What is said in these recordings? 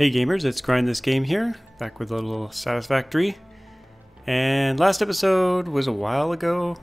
Hey gamers, it's Grind This Game here, back with a little Satisfactory. And last episode was a while ago,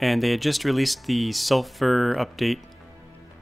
and they had just released the Sulfur update,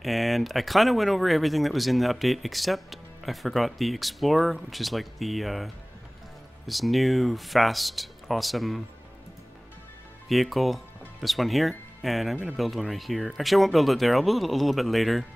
and I kind of went over everything that was in the update, except I forgot the Explorer, which is like the uh, this new, fast, awesome vehicle, this one here, and I'm going to build one right here. Actually, I won't build it there, I'll build it a little bit later.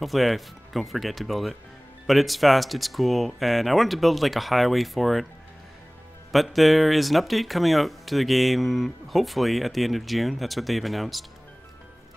Hopefully I don't forget to build it. But it's fast, it's cool, and I wanted to build like a highway for it. But there is an update coming out to the game, hopefully at the end of June. That's what they've announced.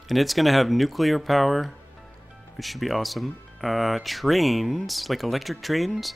And it's going to have nuclear power, which should be awesome. Uh, trains, like electric trains.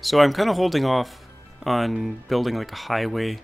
So I'm kind of holding off on building like a highway.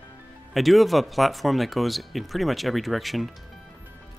I do have a platform that goes in pretty much every direction.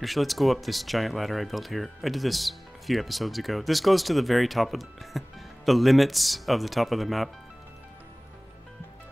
Actually, let's go up this giant ladder I built here. I did this few episodes ago. This goes to the very top of the, the limits of the top of the map.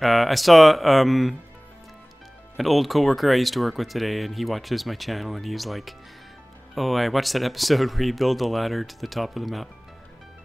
Uh, I saw um, an old coworker I used to work with today, and he watches my channel, and he's like, "Oh, I watched that episode where you build the ladder to the top of the map."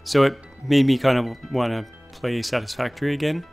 So it made me kind of want to play Satisfactory again.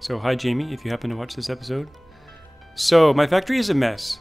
So hi, Jamie, if you happen to watch this episode. So my factory is a mess.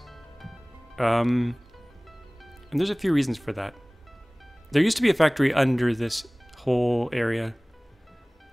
Um, and there's a few reasons for that. There used to be a factory under this whole area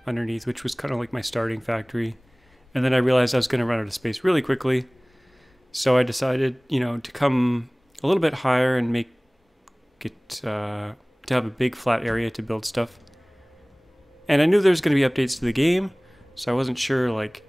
underneath, which was kind of like my starting factory. And then I realized I was going to run out of space really quickly. So I decided, you know, to come a little bit higher and make it, uh, to have a big flat area to build stuff. And I knew there was going to be updates to the game, so I wasn't sure, like,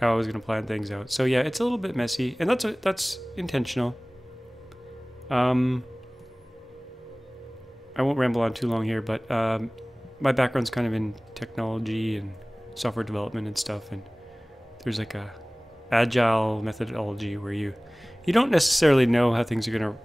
how I was going to plan things out. So yeah, it's a little bit messy, and that's, a, that's intentional. Um, I won't ramble on too long here, but um, my background's kind of in technology and software development and stuff, and there's like a agile methodology where you you don't necessarily know how things are going to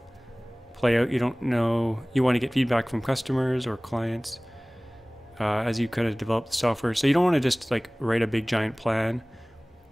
play out. You don't know. You want to get feedback from customers or clients uh, as you kind of develop the software. So you don't want to just like write a big giant plan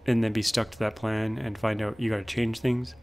and then be stuck to that plan and find out you got to change things.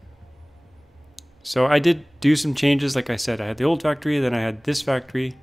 So I did do some changes. Like I said, I had the old factory, then I had this factory,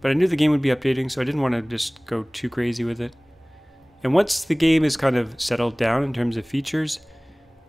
but I knew the game would be updating, so I didn't want to just go too crazy with it. And once the game is kind of settled down in terms of features,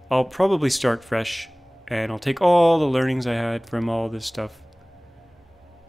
I'll probably start fresh and I'll take all the learnings I had from all this stuff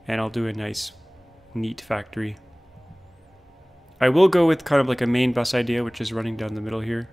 and I'll do a nice, neat factory. I will go with kind of like a main bus idea, which is running down the middle here.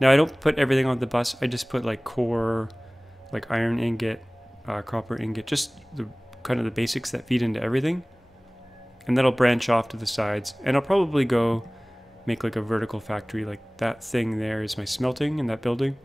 Now I don't put everything on the bus, I just put like core, like iron ingot, uh, copper ingot, just the kind of the basics that feed into everything and that'll branch off to the sides. And I'll probably go make like a vertical factory, like that thing there is my smelting in that building.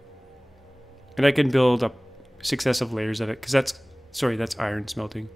And I can build up successive layers of it, because that's, sorry, that's iron smelting.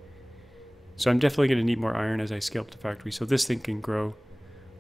So I'm definitely going to need more iron as I scale up the factory, so this thing can grow.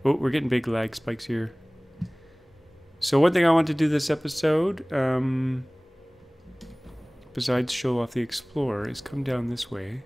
Oh, we're getting big lag spikes here. So one thing I want to do this episode, um, besides show off the Explorer, is come down this way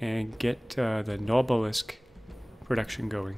and get uh, the Nobelisk production going.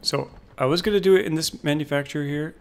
So I was going to do it in this manufacturer here.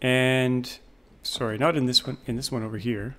And sorry, not in this one, in this one over here.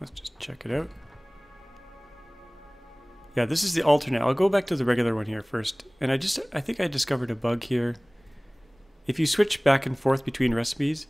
Let's just check it out. Yeah, this is the alternate. I'll go back to the regular one here first. And I just, I think I discovered a bug here. If you switch back and forth between recipes,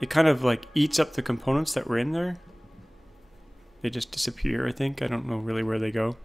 it kind of like eats up the components that were in there. They just disappear, I think. I don't know really where they go.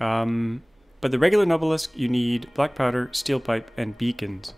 Um, but the regular Nobelisk, you need black powder, steel pipe, and beacons.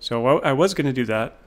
So I was going to do that.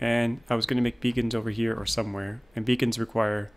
And I was going to make beacons over here or somewhere. And beacons require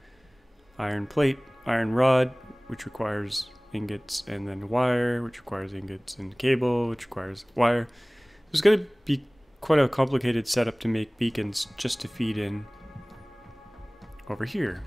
iron plate, iron rod, which requires ingots, and then wire, which requires ingots, and cable, which requires wire. There's going to be quite a complicated setup to make beacons just to feed in over here.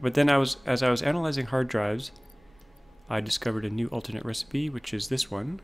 But then I was, as I was analyzing hard drives, I discovered a new alternate recipe, which is this one.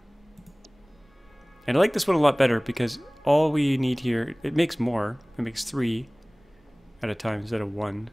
And I like this one a lot better because all we need here, it makes more. It makes three at a time instead of one.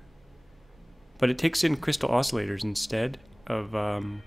But it takes in crystal oscillators instead of um,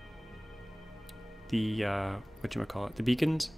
the, uh, it, the beacons.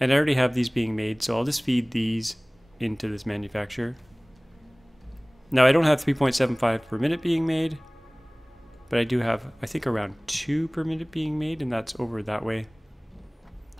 And I already have these being made, so I'll just feed these into this manufacturer. Now I don't have 3.75 per minute being made, but I do have, I think around two per minute being made and that's over that way.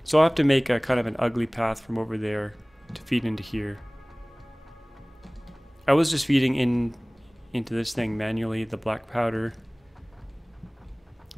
So I'll have to make a kind of an ugly path from over there to feed into here. I was just feeding in into this thing manually, the black powder,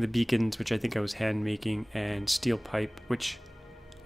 the beacons, which I think I was hand making, and steel pipe, which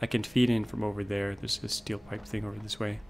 I can feed in from over there. There's this steel pipe thing over this way.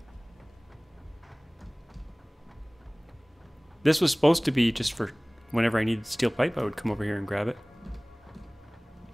This was supposed to be just for whenever I needed steel pipe, I would come over here and grab it.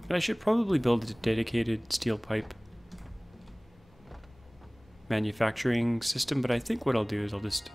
And I should probably build a dedicated steel pipe manufacturing system, but I think what I'll do is I'll just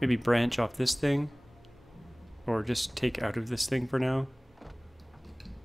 maybe branch off this thing or just take out of this thing for now.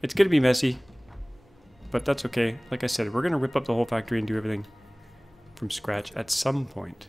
It's going to be messy, but that's okay. Like I said, we're going to rip up the whole factory and do everything from scratch at some point.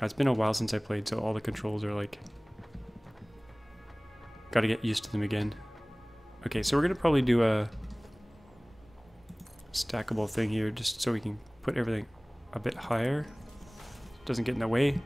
It's been a while since I played, so all the controls are like Got to get used to them again. Okay, so we're going to probably do a stackable thing here just so we can put everything a bit higher. Doesn't get in the way.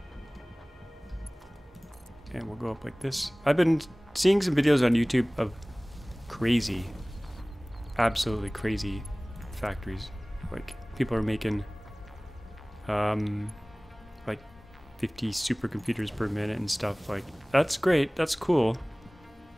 And we'll go up like this. I've been seeing some videos on YouTube of crazy, absolutely crazy factories. Like, people are making, um, like 50 supercomputers per minute and stuff. Like, that's great. That's cool.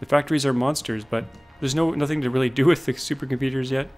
The factories are monsters, but there's no nothing to really do with the supercomputers yet.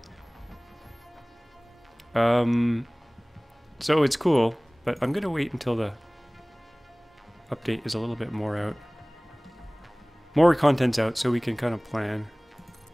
Um, so it's cool, but I'm gonna wait until the update is a little bit more out. More content's out so we can kind of plan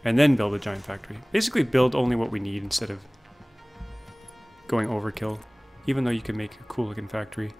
and then build a giant factory. Basically build only what we need instead of going overkill, even though you can make a cool looking factory.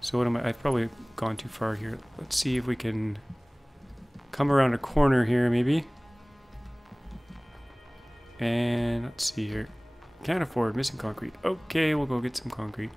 So what am I, I've probably gone too far here. Let's see if we can come around a corner here, maybe. And let's see here. Can't afford missing concrete. Okay, we'll go get some concrete.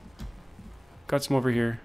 Got some over here.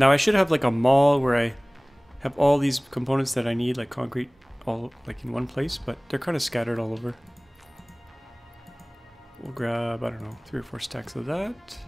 Now I should have like a mall where I have all these components that I need, like concrete, all like in one place, but they're kind of scattered all over. We'll grab, I don't know, three or four stacks of that.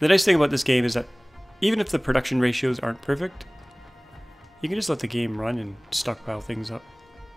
The nice thing about this game is that even if the production ratios aren't perfect, you can just let the game run and stockpile things up,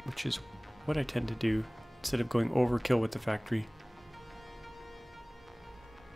which is what I tend to do instead of going overkill with the factory.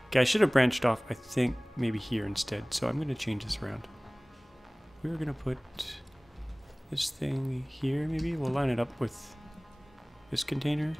Okay, I should have branched off, I think, maybe here instead, so I'm going to change this around. We are going to put this thing here, maybe? We'll line it up with this container.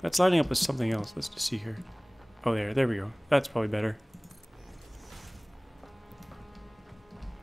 That's lining up with something else. Let's just see here. Oh, there. There we go. That's probably better.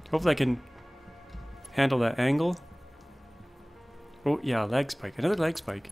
Hopefully I can handle that angle. Oh, yeah, lag spike. Another lag spike.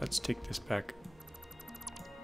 Let's take this back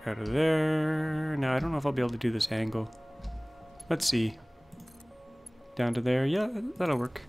out of there. Now, I don't know if I'll be able to do this angle. Let's see. Down to there. Yeah, that'll work.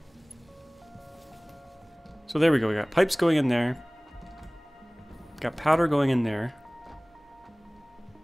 So there we go. We got pipes going in there. Got powder going in there.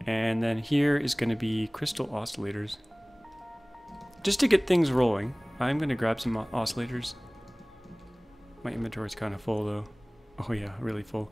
And then here is going to be crystal oscillators. Just to get things rolling, I'm going to grab some oscillators. My inventory is kind of full though. Oh yeah, really full.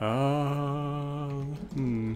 Uh, hmm.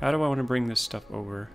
How do I want to bring this stuff over?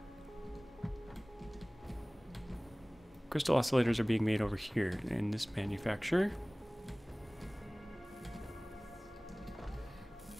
Crystal oscillators are being made over here in this manufacturer.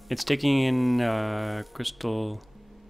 It's taking in uh, crystal,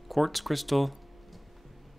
quartz crystal,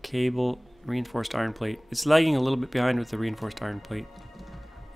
cable, reinforced iron plate. It's lagging a little bit behind with the reinforced iron plate.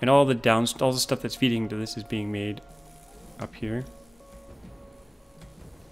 And all the down, all the stuff that's feeding to this is being made up here.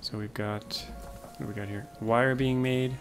So we've got, what we got here? Wire being made.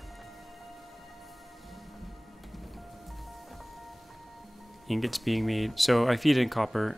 Ingots being made. So I feed in copper.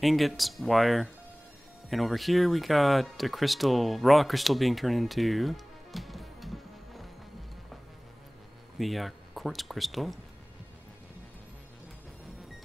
Ingots, wire, and over here we got a crystal, raw crystal being turned into the uh, quartz crystal.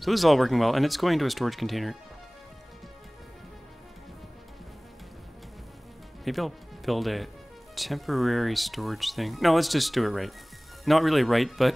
So this is all working well, and it's going to a storage container. Maybe I'll build a temporary storage thing. No, let's just do it right. Not really right, but...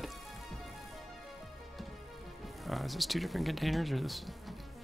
Uh, is this two different containers or this?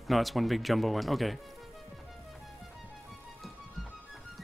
No, it's one big jumbo one. Okay.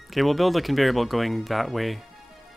Okay, we'll build a conveyor belt going that way.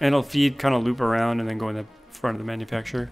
And it'll feed, kind of loop around, and then go in the front of the manufacturer.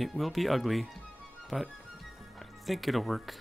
It will be ugly, but I think it'll work.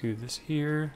Do this here.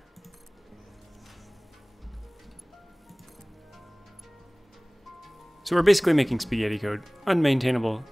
So we're basically making spaghetti code. Unmaintainable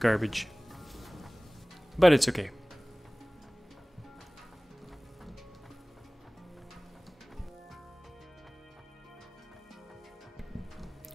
garbage. But it's okay.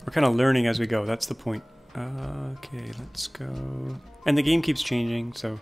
We're kind of learning as we go. That's the point. Uh, okay, let's go. And the game keeps changing, so...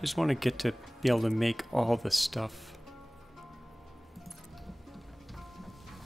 Just want to get to be able to make all the stuff.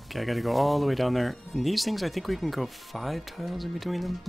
Okay, I gotta go all the way down there. And these things, I think we can go five tiles in between them.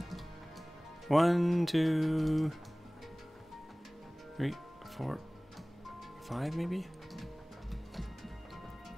One, two, three, four, five maybe?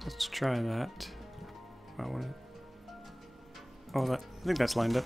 Let's try that. I wanna... Oh, that, I think that's lined up.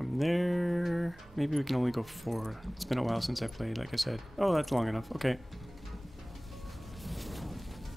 From there, maybe we can only go four. It's been a while since I played, like I said. Oh, that's long enough. Okay.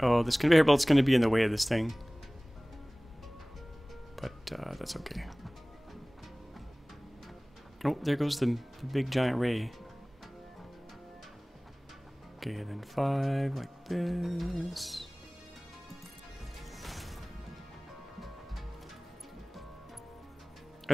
Oh, this conveyor belt's going to be in the way of this thing. But uh, that's okay. Oh, there goes the, the big giant ray. Okay, and then five like this.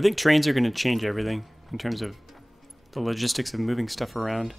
I think trains are going to change everything in terms of the logistics of moving stuff around.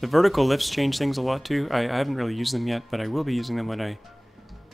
The vertical lifts change things a lot too. I, I haven't really used them yet, but I will be using them when I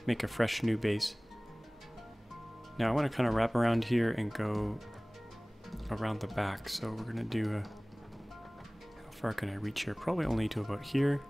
make a fresh new base. Now I want to kind of wrap around here and go around the back. So we're going to do a... How far can I reach here? Probably only to about here.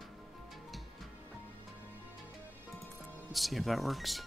Let's see if that works.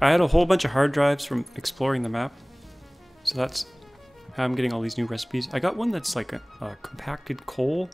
I had a whole bunch of hard drives from exploring the map. So that's how I'm getting all these new recipes. I got one that's like a, a compacted coal.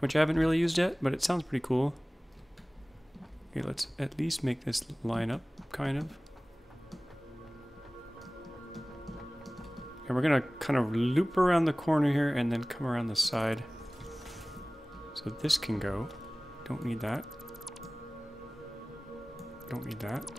Which I haven't really used yet, but it sounds pretty cool. Okay, let's at least make this line up, kind of. And we're gonna kind of loop around the corner here and then come around the side. So this can go. Don't need that. Don't need that.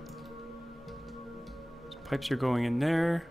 So pipes are going in there.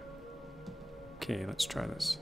Okay, let's try this.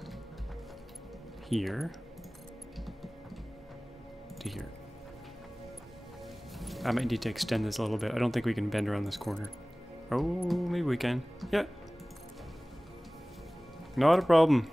Here. To here. I might need to extend this a little bit. I don't think we can bend around this corner. Oh, maybe we can. Yeah. Not a problem.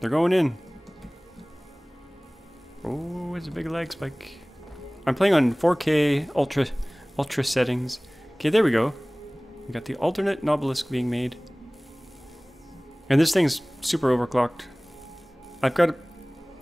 They're going in. Oh, it's a big lag spike. I'm playing on 4K ultra ultra settings. Okay, there we go. We got the alternate Nobelisk being made. And this thing's super overclocked. I've got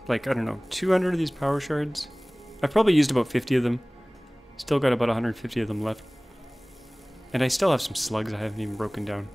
like, I don't know, 200 of these power shards. I've probably used about 50 of them. Still got about 150 of them left. And I still have some slugs I haven't even broken down.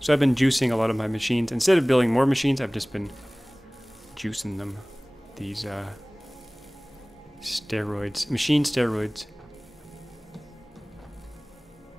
So I've been juicing a lot of my machines. Instead of building more machines, I've just been juicing them. These, uh, Steroids. Machine steroids.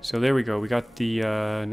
So there we go. We got the uh,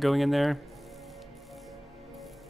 going in there.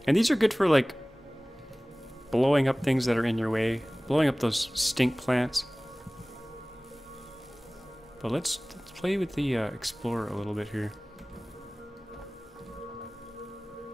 And these are good for, like, blowing up things that are in your way. Blowing up those stink plants. But let's, let's play with the uh, Explorer a little bit here.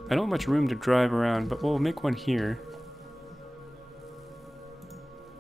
I don't have much room to drive around, but we'll make one here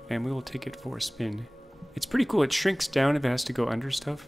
and we will take it for a spin. It's pretty cool. It shrinks down if it has to go under stuff.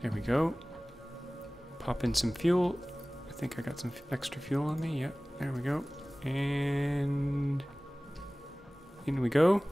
There we go. Pop in some fuel. I think I got some extra fuel on me. Yep, there we go. And in we go.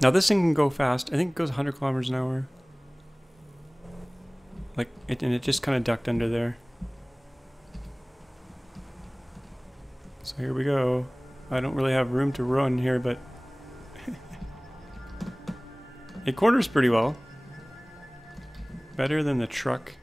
Now this thing can go fast. I think it goes 100 kilometers an hour. Like, it, and it just kind of ducked under there. So here we go. I don't really have room to run here, but... it corners pretty well. better than the truck.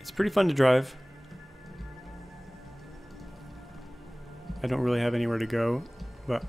It's pretty fun to drive. I don't really have anywhere to go, but...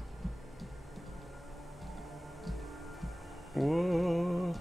Whoa.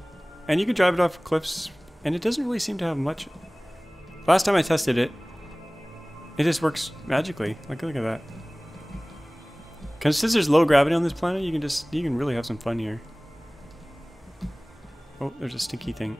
And you can drive it off cliffs, and it doesn't really seem to have much... Last time I tested it, it just works magically. Like, look at that. Because since there's low gravity on this planet, you can just, you can really have some fun here. Oh, there's a stinky thing.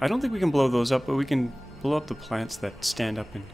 I don't think we can blow those up, but we can blow up the plants that stand up and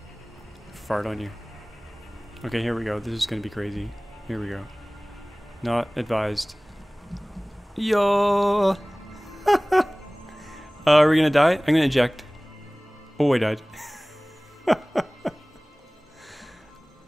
fart on you. Okay, here we go. This is going to be crazy. Here we go. Not advised. Yo! uh, are we going to die? I'm going to eject. Oh, I died.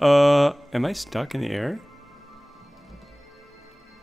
uh, am I stuck in the air?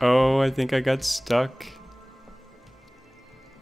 Oh, I think I got stuck.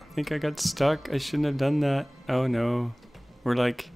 I think I got stuck. I shouldn't have done that. Oh no. We're like,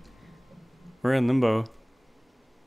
we're in limbo.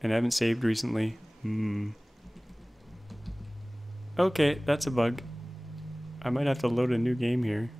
And I haven't saved recently. Hmm. Okay, that's a bug. I might have to load a new game here.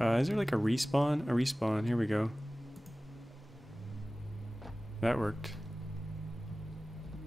Uh, is there like a respawn? A respawn, here we go. That worked.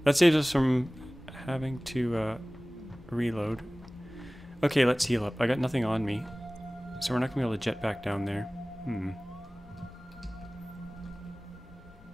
That saves us from having to uh, reload. Okay, let's heal up. I got nothing on me. So we're not going to be able to jet back down there. Hmm.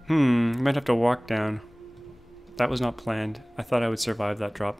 Hmm, might have to walk down. That was not planned. I thought I would survive that drop.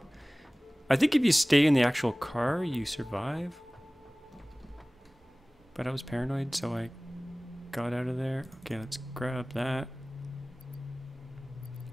I think if you stay in the actual car, you survive. But I was paranoid, so I got out of there. Okay, let's grab that.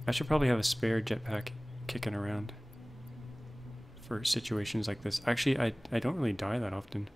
I should probably have a spare jetpack kicking around for situations like this. Actually, I, I don't really die that often.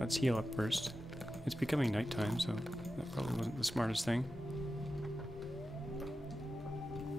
Let's heal up first. It's becoming nighttime, so that probably wasn't the smartest thing.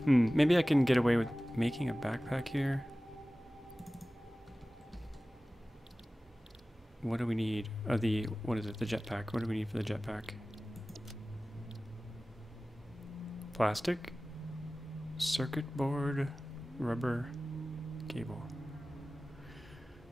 Hmm, maybe I can get away with making a backpack here. What do we need? Uh, the, what is it, the jetpack. What do we need for the jetpack? Plastic, circuit board, rubber, cable.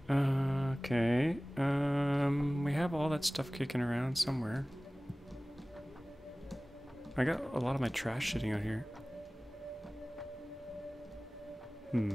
Okay, um, we have all that stuff kicking around somewhere. I got a lot of my trash sitting out here. Hmm.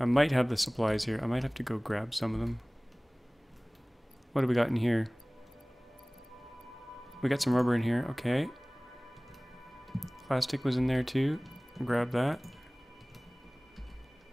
I might have the supplies here. I might have to go grab some of them. What do we got in here? We got some rubber in here. Okay. Plastic was in there too. Grab that.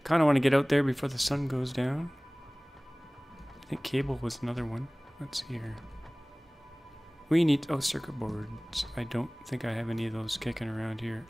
Kind of want to get out there before the sun goes down. I think cable was another one. Let's see here. We need, oh, circuit boards. I don't think I have any of those kicking around here.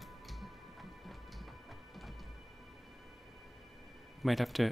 Might have to...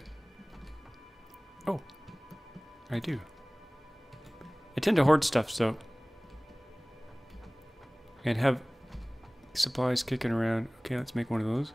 Oh, I do. I tend to hoard stuff, so... And have supplies kicking around. Okay, let's make one of those.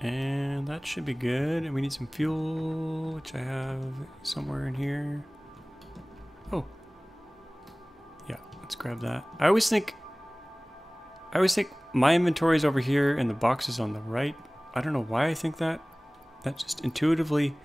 And that should be good. And we need some fuel, which I have somewhere in here. Oh. Yeah, let's grab that. I always think I always think my inventory is over here and the box is on the right. I don't know why I think that. That just intuitively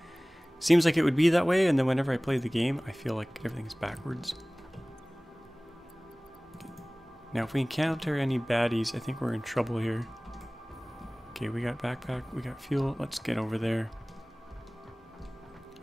seems like it would be that way, and then whenever I play the game, I feel like everything's backwards. Now, if we encounter any baddies, I think we're in trouble here. Okay, we got backpack, we got fuel. Let's get over there.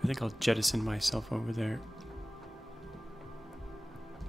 I think I'll jettison myself over there.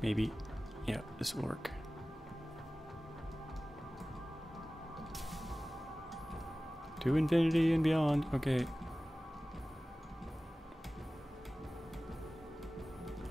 Maybe. Yeah, this will work. To infinity and beyond. Okay.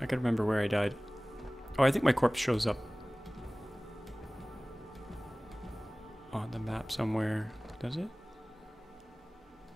I gotta remember where I died. Oh, I think my corpse shows up. On the map somewhere. Does it?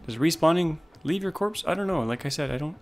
Does respawning leave your corpse? I don't know. Like I said, I don't...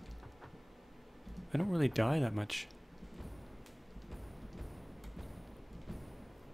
I don't really die that much.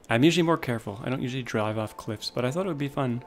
I'm usually more careful. I don't usually drive off cliffs, but I thought it would be fun.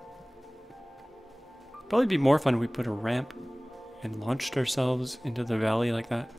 Probably be more fun if we put a ramp and launched ourselves into the valley like that.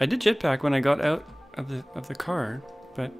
I did jetpack when I got out of the of the car, but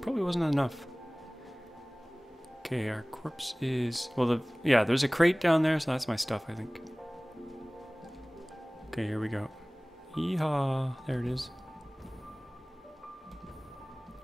probably wasn't enough. Okay, our corpse is well. The yeah, there's a crate down there, so that's my stuff, I think. Okay, here we go. Yeehaw! There it is.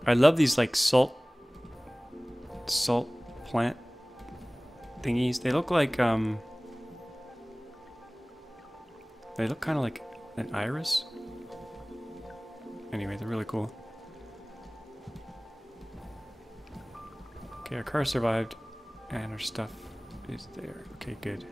I love these like salt salt plant thingies. They look like um they look kind of like an iris. Anyway, they're really cool. Okay, our car survived and our stuff is there. Okay, good.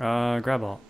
Uh, grab all.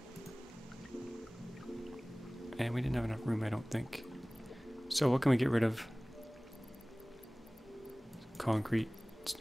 And we didn't have enough room, I don't think. So what can we get rid of? Concrete.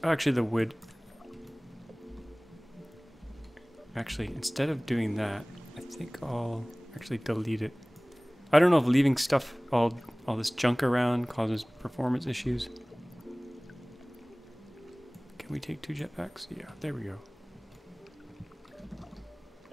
Actually, the wood. Actually, instead of doing that, I think I'll actually delete it. I don't know if leaving stuff, all, all this junk around causes performance issues. Can we take two jetpacks? Yeah, there we go.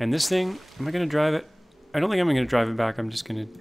And this thing, am I going to drive it? I don't think I'm going to drive it back. I'm just going to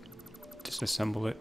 disassemble it.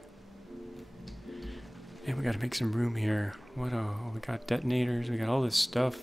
And we got to make some room here. What? Oh, we got detonators. We got all this stuff.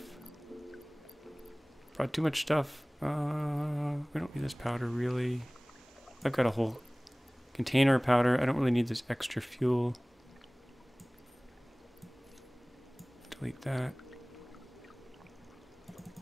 Brought too much stuff. Uh, we don't need this powder really. I've got a whole container powder. I don't really need this extra fuel. Delete that.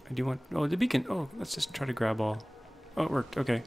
I do want... Oh, the beacon. Oh, let's just try to grab all. Oh, it worked. Okay.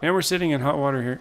And we're sitting in hot water here.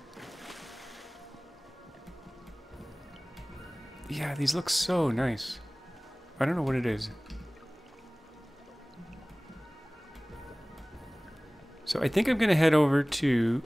Yeah, these look so nice. I don't know what it is. So I think I'm going to head over to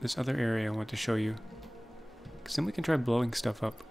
this other area I want to show you. Because then we can try blowing stuff up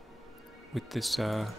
with this uh,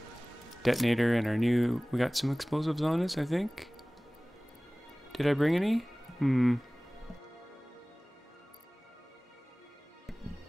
detonator and our new... We got some explosives on us, I think. Did I bring any? Hmm.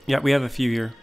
Yeah, we have a few here.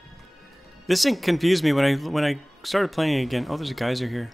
This thing confused me when I when I started playing again. Oh, there's a geyser here.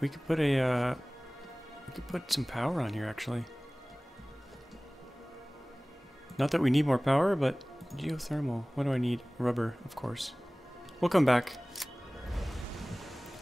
We could put a uh, we could put some power on here actually. Not that we need more power, but geothermal. What do I need? Rubber, of course. We'll come back.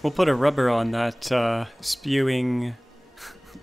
We'll put a rubber on that uh, spewing.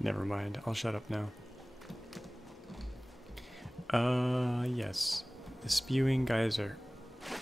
Never mind. I'll shut up now. Uh, yes. The spewing geyser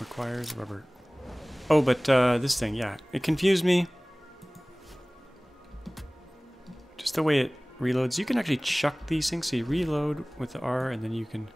requires rubber. Oh, but uh, this thing, yeah. It confused me. Just the way it reloads. You can actually chuck these things. So you reload with the R and then you can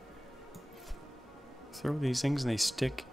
throw these things and they stick.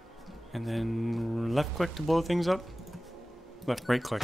And then left click to blow things up. Left, right click.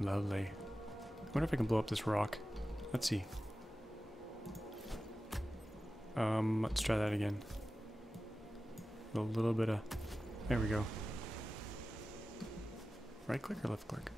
Lovely. I wonder if I can blow up this rock. Let's see. Um, let's try that again. A little bit of... There we go. Right click or left click?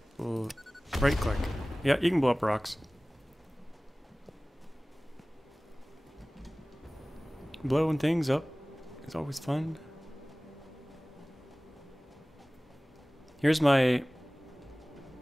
Right click. Yeah, you can blow up rocks. Blowing things up is always fun. Here's my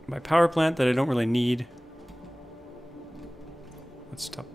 my power plant that I don't really need. Let's stop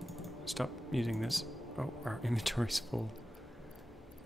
stop using this. Oh, our inventory's full.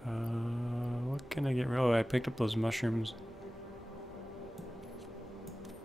Uh, what can I get Oh, I picked up those mushrooms.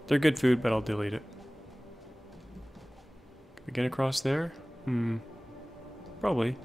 They're good food, but I'll delete it. Can we get across there? Hmm. Probably.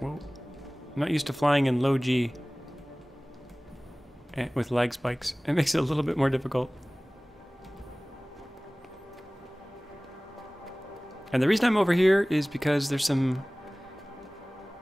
Whoa. I'm not used to flying in low G and with lag spikes. It makes it a little bit more difficult. And the reason I'm over here is because there's some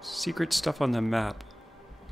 secret stuff on the map.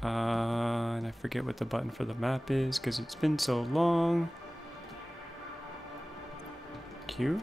Uh, and I forget what the button for the map is because it's been so long. Q?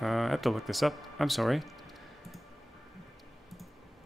Uh, I have to look this up. I'm sorry.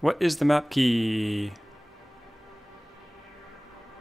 What is the map key?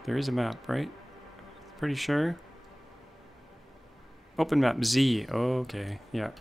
There is a map, right? Pretty sure. Open map Z. Okay, yeah.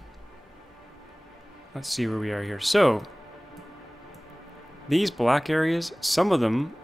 Let's see where we are here. So, these black areas, some of them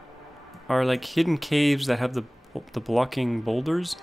are like hidden caves that have the, the blocking boulders.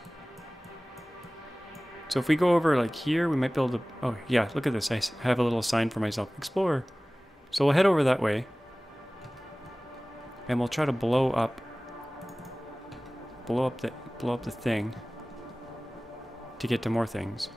So if we go over like here, we might be able to... Oh, yeah, look at this. I have a little sign for myself. Explore. So we'll head over that way. And we'll try to blow up... Blow up the, blow up the thing. To get to more things.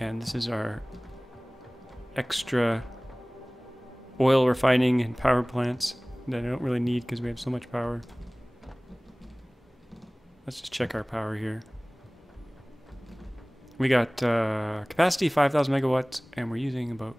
And this is our extra oil refining and power plants that I don't really need because we have so much power. Let's just check our power here. We got uh, capacity 5,000 megawatts, and we're using about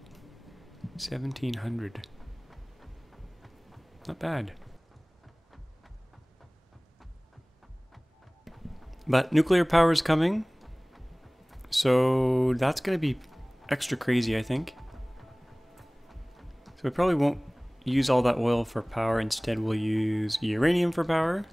1,700. Not bad. But nuclear power is coming, so that's going to be extra crazy, I think. We probably won't use all that oil for power. Instead, we'll use uranium for power.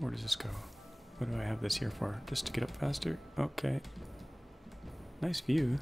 Where does this go? What do I have this here for? Just to get up faster? Okay. Nice view.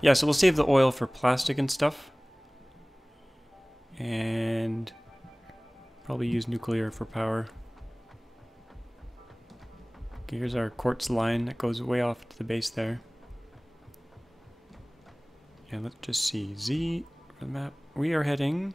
Yeah, so we'll save the oil for plastic and stuff. And probably use nuclear for power. Okay, here's our quartz line that goes way off to the base there. Yeah, let's just see. Z for the map. We are heading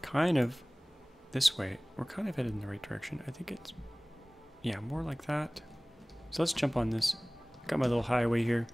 kind of this way. We're kind of headed in the right direction. I think it's, yeah, more like that. So let's jump on this. Got my little highway here.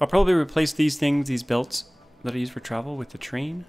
I'll probably replace these things, these belts that I use for travel with the train.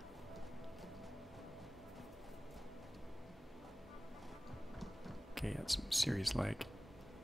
Okay, that's some serious lag.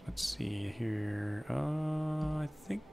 Let's see here. Uh, I think, I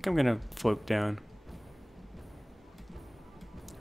think I'm gonna float down.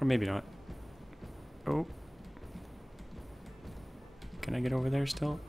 Or maybe not. Oh. Can I get over there still?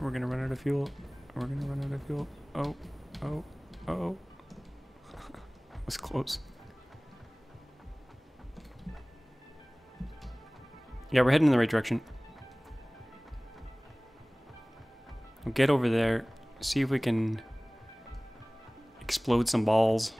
We're gonna run out of fuel. We're gonna run out of fuel. Oh, oh, oh. that was close. Yeah, we're heading in the right direction. We'll get over there, see if we can explode some balls,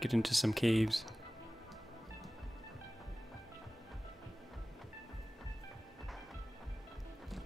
get into some caves.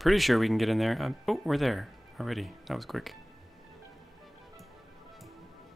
Pretty sure we can get in there. Um, oh, we're there already. That was quick.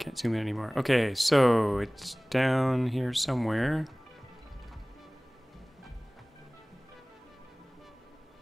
Can't zoom in anymore. Okay, so it's down here somewhere.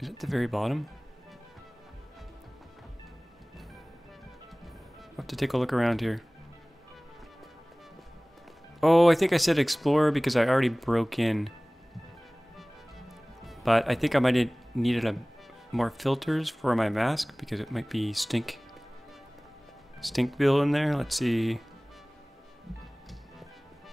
Is it the very bottom? I'll have to take a look around here. Oh, I think I said explorer because I already broke in. But I think I might have needed a more filters for my mask because it might be stink stink bill in there. Let's see.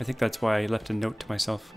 I think that's why I left a note to myself.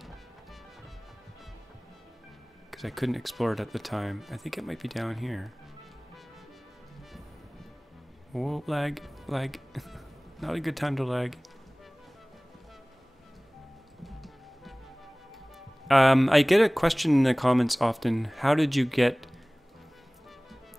Because I couldn't explore it at the time. I think it might be down here. Whoa, lag, lag. Not a good time to lag. Um, I get a question in the comments often. How did you get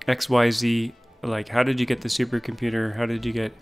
XYZ, like how did you get the supercomputer? How did you get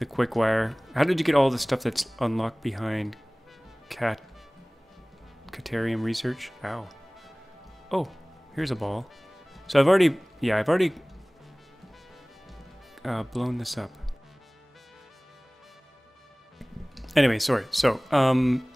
the quick wire? How did you get all the stuff that's unlocked behind cat Caterium research? Ow. Oh, here's a ball. So I've already, yeah, I've already uh, blown this up. Anyway, sorry. So, um,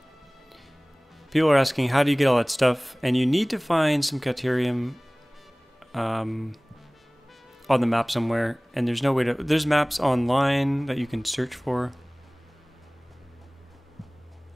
people are asking, how do you get all that stuff? And you need to find some Caterium um, on the map somewhere, and there's no way to... There's maps online that you can search for.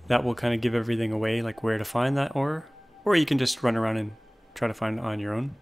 That will kind of give everything away, like where to find that ore. Or you can just run around and try to find it on your own.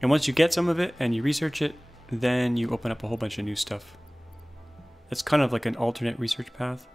And once you get some of it and you research it, then you open up a whole bunch of new stuff. It's kind of like an alternate research path.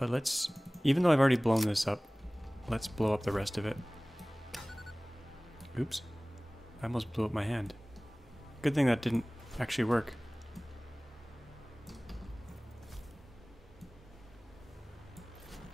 But let's, even though I've already blown this up, let's blow up the rest of it. Oops. I almost blew up my hand. Good thing that didn't actually work.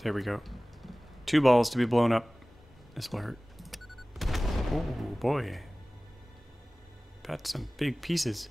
There we go. Two balls to be blown up. This will hurt. Oh boy. Got some big pieces.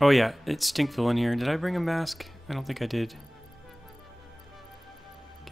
Oh yeah, it's Stinkville in here. Did I bring a mask? I don't think I did.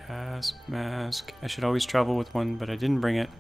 gas mask. I should always travel with one, but I didn't bring it.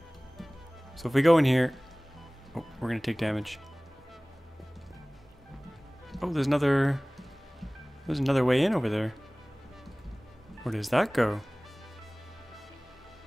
So if we go in here... Oh, we're going to take damage. Oh, there's another... There's another way in over there. Where does that go?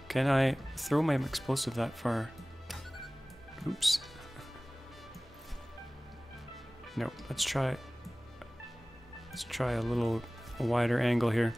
Can I throw my explosive that far? Oops. No, let's try... Let's try a little wider angle here.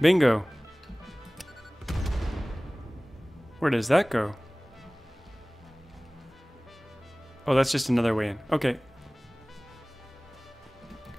Bingo! Where does that go? Oh, that's just another way in. Okay.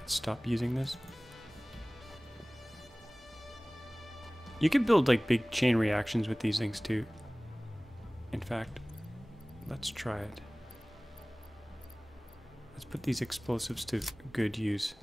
Stop using this. You could build like big chain reactions with these things too. In fact, let's try it. Let's put these explosives to good use.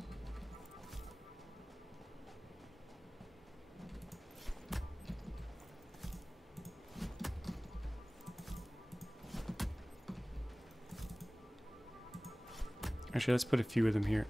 Actually, let's put a few of them here.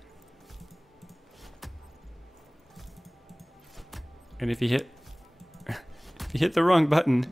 And if you hit if you hit the wrong button,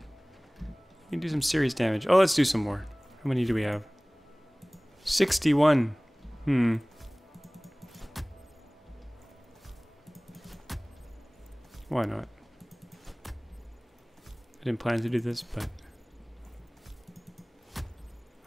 you can do some serious damage. Oh, let's do some more. How many do we have? 61. Hmm. Why not? I didn't plan to do this, but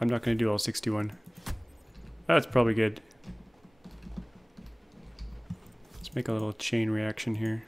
I'm not going to do all 61. That's probably good. Let's make a little chain reaction here.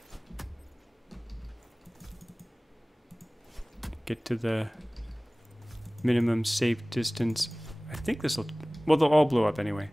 get to the minimum safe distance. I think this will... Well, they'll all blow up anyway.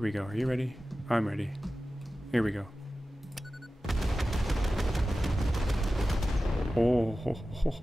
Here we go. Are you ready? I'm ready. Here we go. Oh.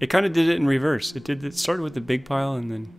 It kind of did it in reverse. It did. It started with the big pile and then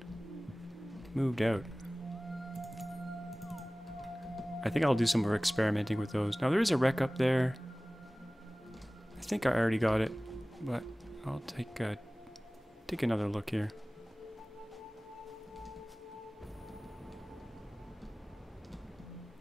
moved out. I think I'll do some more experimenting with those. Now there is a wreck up there. I think I already got it but I'll take a, take another look here.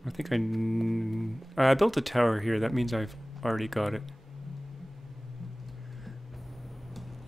I think I, I built a tower here. That means I've already got it.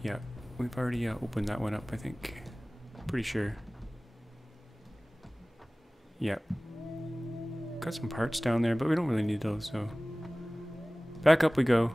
Yeah, we've already uh, opened that one up, I think. Pretty sure. Yeah. Got some parts down there, but we don't really need those, so... Back up we go.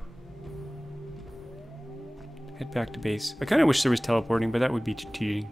Head back to base. I kind of wish there was teleporting, but that would be cheating.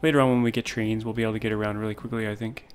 Later on when we get trains, we'll be able to get around really quickly, I think.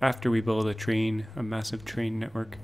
After we build a train, a massive train network.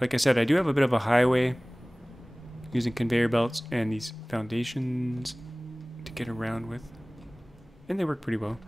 Like I said, I do have a bit of a highway using conveyor belts and these foundations to get around with. And they work pretty well.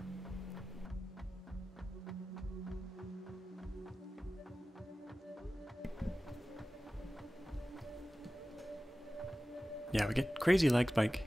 Yeah, we get crazy lag spike.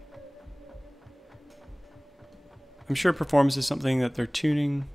I'm sure performance is something that they're tuning.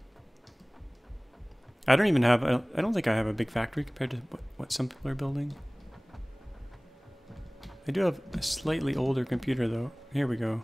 I don't even have, I don't think I have a big factory compared to what, what some people are building. I do have a slightly older computer though. Here we go.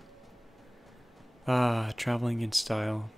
Ah, traveling in style.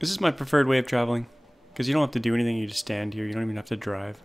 This is my preferred way of traveling. Because you don't have to do anything, you just stand here. You don't even have to drive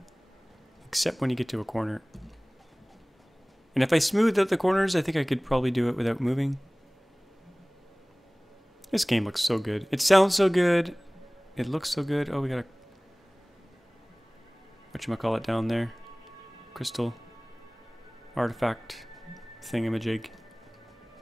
except when you get to a corner. And if I smoothed out the corners, I think I could probably do it without moving. This game looks so good. It sounds so good. It looks so good. Oh, we got a... Whatchamacallit down there. Crystal. Artifact. Thingamajig.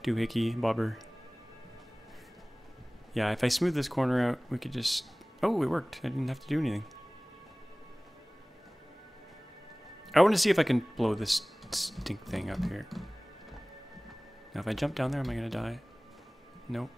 Doohickey. Bobber. Yeah, if I smooth this corner out, we could just... Oh, it worked. I didn't have to do anything. I want to see if I can blow this stink thing up here. Now, if I jump down there, am I going to die? Nope.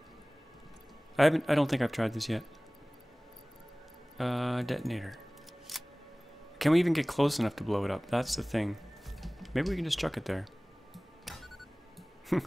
I haven't, I don't think I've tried this yet. Uh, detonator. Can we even get close enough to blow it up? That's the thing. Maybe we can just chuck it there.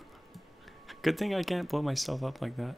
Good thing I can't blow myself up like that.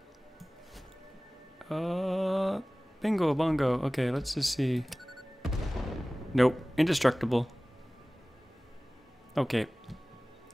Uh, bingo, bongo. Okay, let's just see. Nope, indestructible. Okay.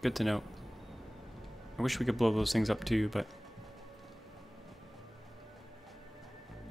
Good to know. I wish we could blow those things up too, but...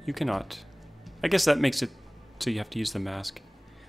you cannot. I guess that makes it so you have to use the mask.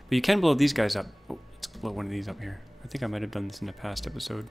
But you can blow these guys up. Oh, let's blow one of these up here. I think I might have done this in a past episode.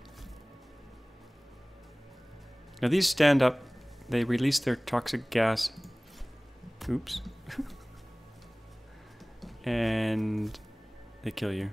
Now these stand up. They release their toxic gas. Oops. and they kill you.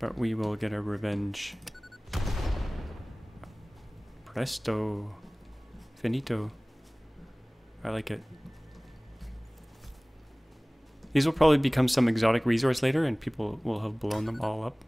But we will get our revenge. Presto. Finito. I like it. These will probably become some exotic resource later and people will have blown them all up.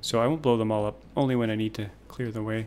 So I won't blow them all up, only when I need to clear the way.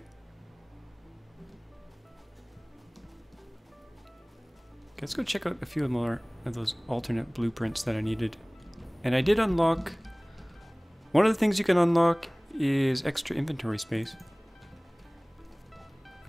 Let's go check out a few more of those alternate blueprints that I needed. And I did unlock... One of the things you can unlock is extra inventory space.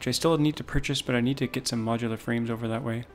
Which I still need to purchase, but I need to get some modular frames over that way.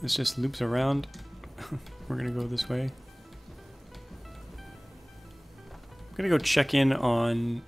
This just loops around. We're gonna go this way. I'm gonna go check in on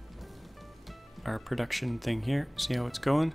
our production thing here, see how it's going.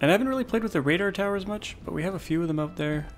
And I haven't really played with the radar towers much, but we have a few of them out there.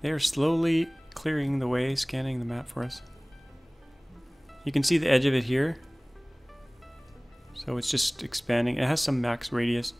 They are slowly clearing the way, scanning the map for us. You can see the edge of it here. So it's just expanding. It has some max radius.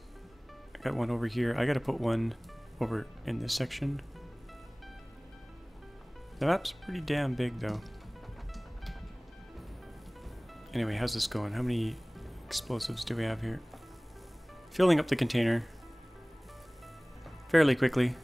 I got one over here. I gotta put one over in this section. The map's pretty damn big though. Anyway, how's this going? How many explosives do we have here? Filling up the container fairly quickly.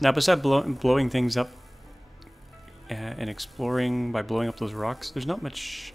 Now, besides blow blowing things up uh, and exploring by blowing up those rocks, there's not much,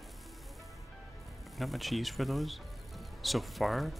not much use for those so far.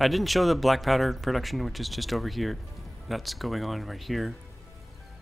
I didn't show the black powder production, which is just over here. That's going on right here.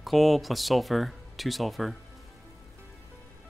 Coal plus sulfur, two sulfur,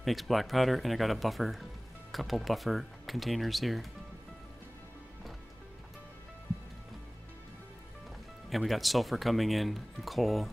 makes black powder, and I got a buffer, couple buffer containers here. And we got sulfur coming in and coal.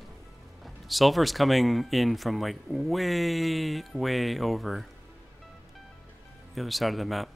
Sulfur's coming in from like way, way over the other side of the map.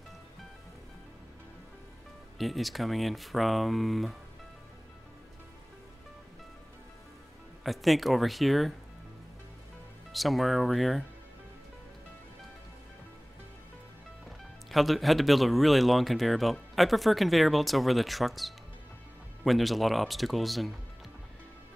It is coming in from, I think over here, somewhere over here. Had to, had to build a really long conveyor belt. I prefer conveyor belts over the trucks when there's a lot of obstacles and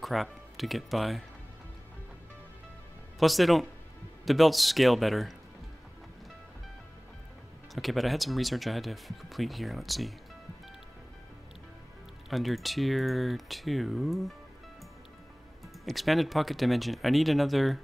crap to get by. Plus they don't, the belts scale better. Okay, but I had some research I had to complete here. Let's see. Under tier 2, expanded pocket dimension. I need another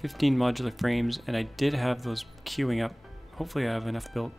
15 modular frames, and I did have those queuing up. Hopefully I have enough built.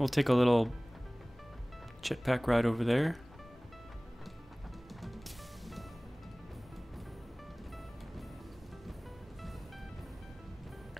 We'll take a little jetpack ride over there.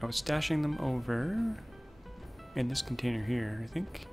I was stashing them over in this container here, I think.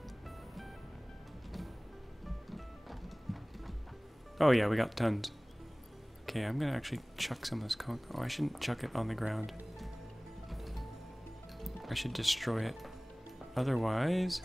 Oh yeah, we got tons. Okay, I'm gonna actually chuck some of this conch. Oh, I shouldn't chuck it on the ground. I should destroy it. Otherwise...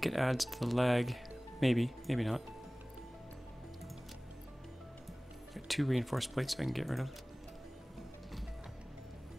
Think it adds to the lag. Maybe, maybe not. Got two reinforced plates I can get rid of.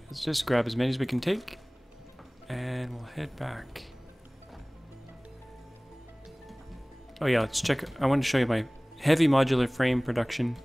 Let's just grab as many as we can take. And we'll head back. Oh yeah, let's check. I want to show you my heavy modular frame production.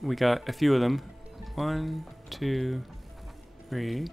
We got a few of them. One, two, three,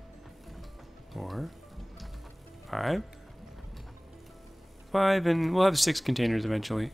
four, five, five, and we'll have six containers eventually.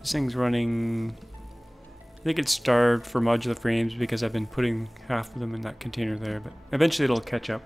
This thing's running... I think it's starved for modular frames because I've been putting half of them in that container there, but eventually it'll catch up.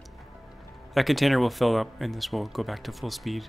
That container will fill up and this will go back to full speed.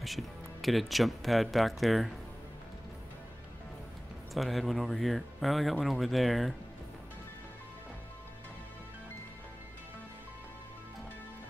I should get a jump pad back there. Thought I had one over here. Well, I got one over there.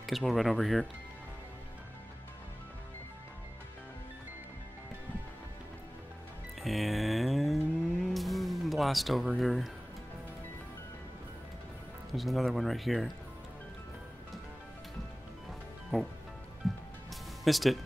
guess we'll run over here. And blast over here. There's another one right here. Oh. Missed it.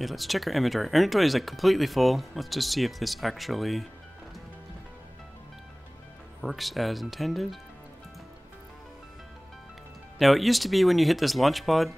Okay, let's check our inventory. Our inventory is like completely full. Let's just see if this actually works as intended. Now it used to be when you hit this launch pod,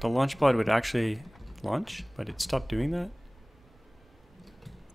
the launch pod would actually launch, but it stopped doing that.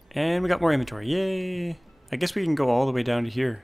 And we got more inventory, yay! I guess we can go all the way down to here.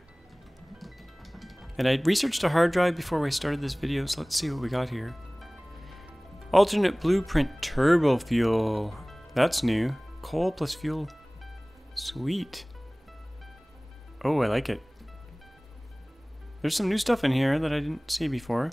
And I researched a hard drive before we started this video, so let's see what we got here. Alternate blueprint turbo fuel. That's new. Coal plus fuel. Sweet. Oh, I like it. There's some new stuff in here that I didn't see before.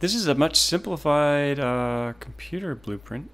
This is a much simplified uh, computer blueprint.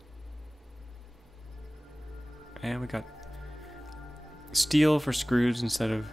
And we got steel for screws instead of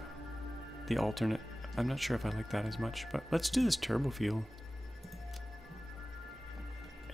the alternate. I'm not sure if I like that as much, but let's do this turbo fuel.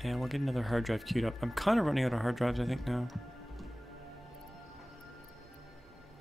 And we'll get another hard drive queued up. I'm kind of running out of hard drives, I think, now.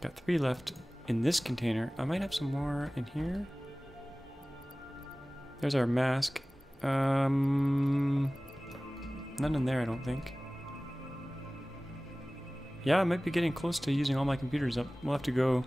Got three left in this container. I might have some more in here. There's our mask. Um, none in there, I don't think. Yeah, I might be getting close to using all my computers up. We'll have to go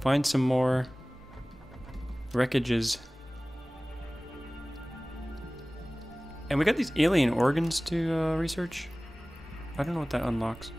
find some more wreckages. And we got these alien organs to uh, research. I don't know what that unlocks.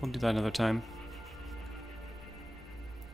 We'll do that another time.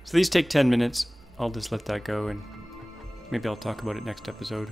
So these take 10 minutes. I'll just let that go and maybe I'll talk about it next episode.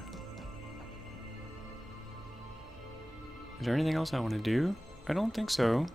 Is there anything else I want to do? I don't think so.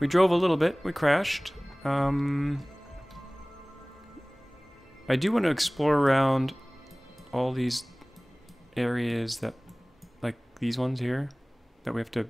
We drove a little bit. We crashed. Um, I do want to explore around all these areas that, like these ones here, that we have to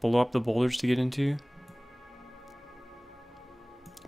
blow up the boulders to get into.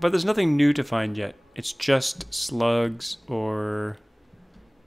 But there's nothing new to find yet. It's just slugs or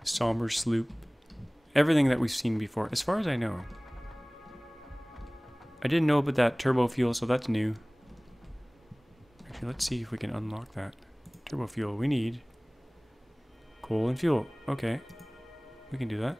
Somersloop. Everything that we've seen before, as far as I know. I didn't know about that turbo fuel, so that's new. Actually, let's see if we can unlock that. Turbo fuel, we need coal and fuel. Okay, we can do that.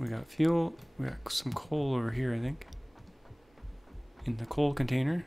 We got fuel, we got some coal over here, I think. In the coal container.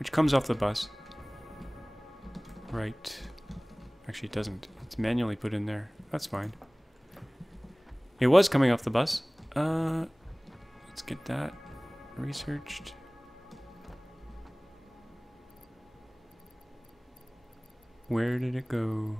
Which comes off the bus. Right. Actually, it doesn't. It's manually put in there. That's fine. It was coming off the bus. Uh, let's get that researched. Where did it go?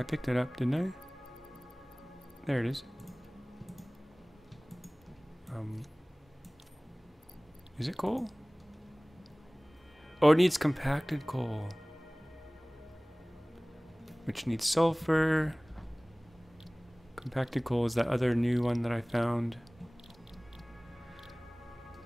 I picked it up, didn't I? There it is. Um, is it coal? Oh, it needs compacted coal. Which needs sulfur. Compacted coal is that other new one that I found.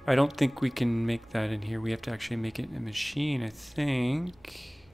I don't think we can make that in here. We have to actually make it in a machine, I think.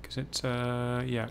Because it's, uh, yeah.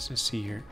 Let's just see here.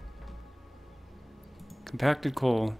Compacted coal.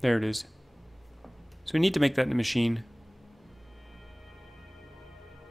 There it is. So we need to make that in the machine.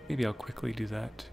Maybe I'll quickly do that.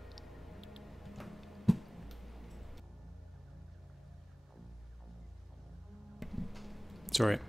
Sorry.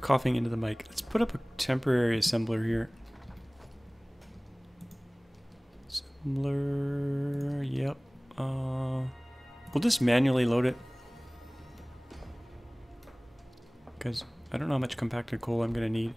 Coughing into the mic. Let's put up a temporary assembler here. Assembler, yep. Uh, we'll just manually load it because I don't know how much compacted coal I'm going to need.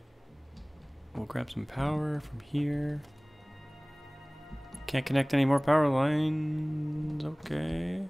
We'll grab some power from here. Can't connect any more power lines. Okay.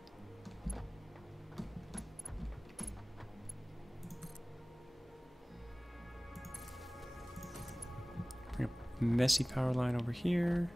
Bring a messy power line over here.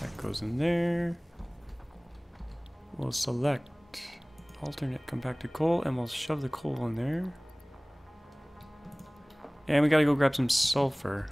That goes in there. We'll select alternate compacted coal and we'll shove the coal in there. And we gotta go grab some sulfur.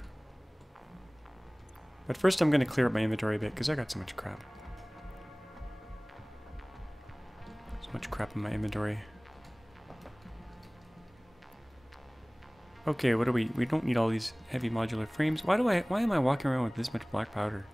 But first I'm gonna clear up my inventory a bit, because I got so much crap. So much crap in my inventory. Okay, what do we... We don't need all these heavy modular frames. Why do I... Why am I walking around with this much black powder?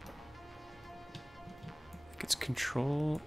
I think it's control...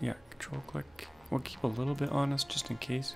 Yeah, control click. We'll keep a little bit on us just in case.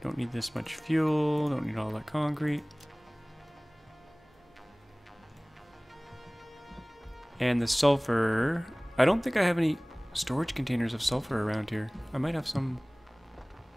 Don't need this much fuel. Don't need all that concrete. And the sulfur... I don't think I have any storage containers of sulfur around here. I might have some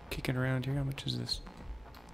kicking around here. How much is this?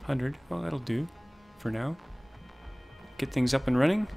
100. Well, that'll do for now. Get things up and running.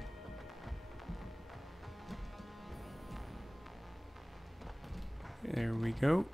We go.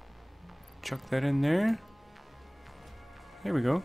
Chuck that in there. There we go.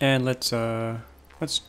And let's uh let's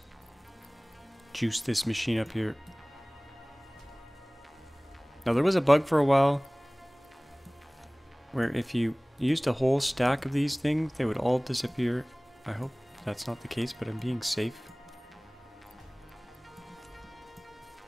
juice this machine up here. Now there was a bug for a while where if you used a whole stack of these things, they would all disappear. I hope that's not the case, but I'm being safe.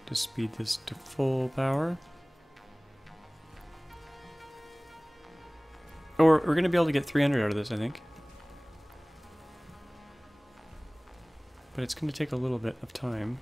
To speed this to full power. Oh, we're, we're going to be able to get 300 out of this, I think. But it's going to take a little bit of time.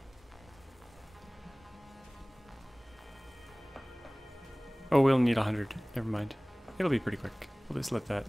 Oh, we'll need 100. Never mind. It'll be pretty quick. We'll just let that,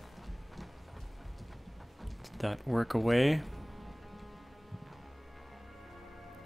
let that work away.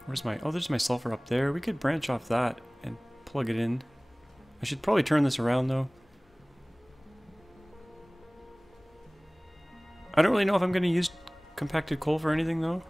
Where's my... Oh, there's my sulfur up there. We could branch off that and plug it in. I should probably turn this around, though. I don't really know if I'm going to use compacted coal for anything, though.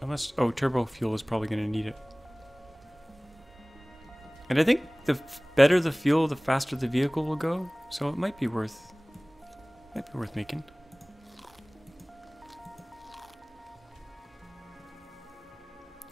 Unless... Oh, turbo fuel is probably going to need it. And I think the better the fuel, the faster the vehicle will go. So it might be worth, might be worth making.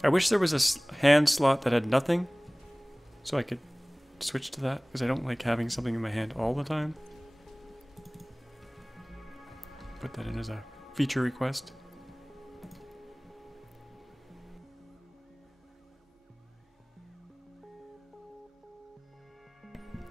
I wish there was a hand slot that had nothing, so I could switch to that, because I don't like having something in my hand all the time. Put that in as a feature request.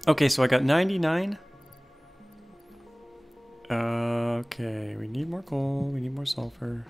Okay, so I got 99. Uh, okay, we need more coal, we need more sulfur.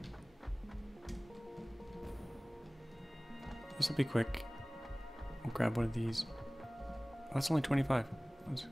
This will be quick. We'll grab one of these. Oh, that's only 25. That's,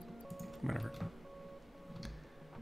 whatever.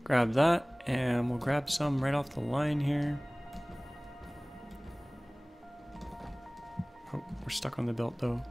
Grab that, and we'll grab some right off the line here. Oh, we're stuck on the belt though.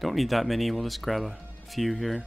Don't need that many, we'll just grab a few here.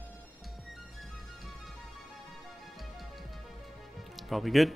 Probably good.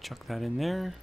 Chuck that in there.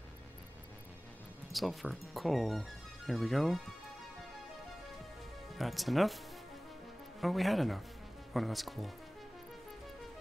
Sulfur, coal. There we go. That's enough. Oh, we had enough. Oh no, that's coal.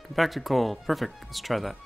Compacted coal. Perfect. Let's try that.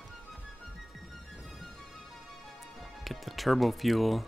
Get the turbo fuel.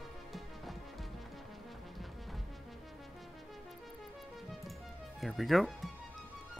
There we go.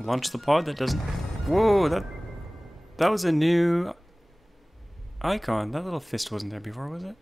Launch the pod. That doesn't... Whoa, that... That was a new icon. That little fist wasn't there before, was it?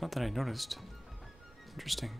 Not that I noticed. Interesting.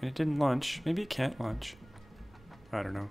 And it didn't launch. Maybe it can't launch. I don't know.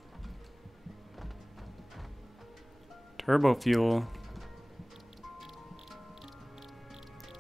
Turbo fuel.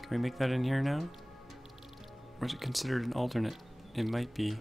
Can we make that in here now? Or is it considered an alternate? It might be.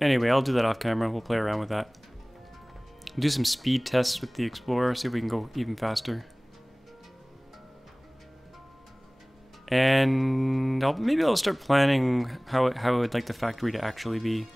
Anyway, I'll do that off camera. We'll play around with that. Do some speed tests with the Explorer, see if we can go even faster. And I'll, maybe I'll start planning how, how I would like the factory to actually be.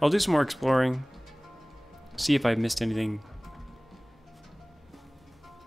I'll do some more exploring. See if I've missed anything.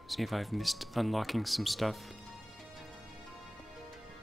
See if I've missed unlocking some stuff.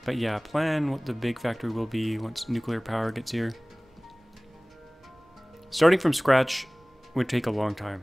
But yeah, plan what the big factory will be once nuclear power gets here. Starting from scratch would take a long time.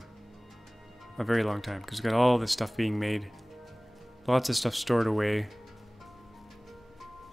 A very long time, because we've got all this stuff being made. Lots of stuff stored away.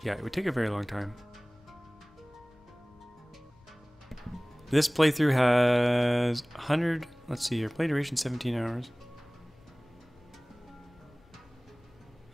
yeah, it would take a very long time. This playthrough has 100, let's see here, play duration 17 hours.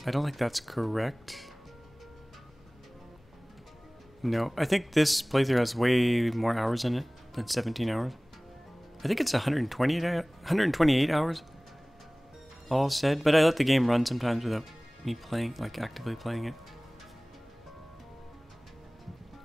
I don't think that's correct. No, I think this playthrough has way more hours in it than 17 hours. I think it's 120, 128 hours all said, but I let the game run sometimes without me playing, like actively playing it.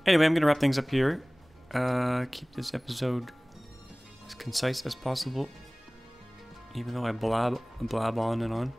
Anyway, I'm going to wrap things up here. Uh, keep this episode as concise as possible, even though I blab, blab on and on.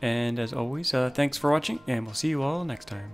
And as always, uh, thanks for watching, and we'll see you all next time.